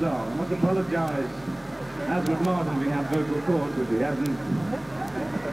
song. I must apologise, as with Martin, we had vocal cords, which he hasn't,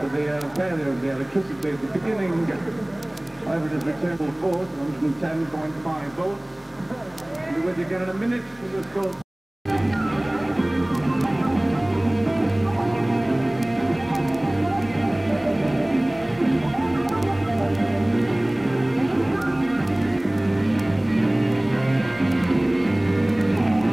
for the uh, failure of the electricity at the beginning. However, it is returnable force, 110.5 volts. And we'll get in a minute, and it's called...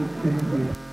Excelente.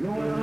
No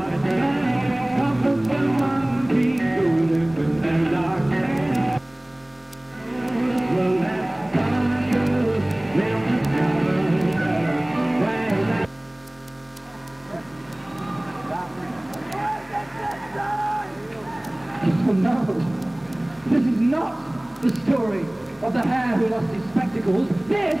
not the story of the hare who lost his spectacles. This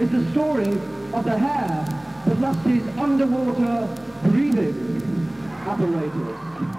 is the story of the hare that lost his underwater breathing apparatus.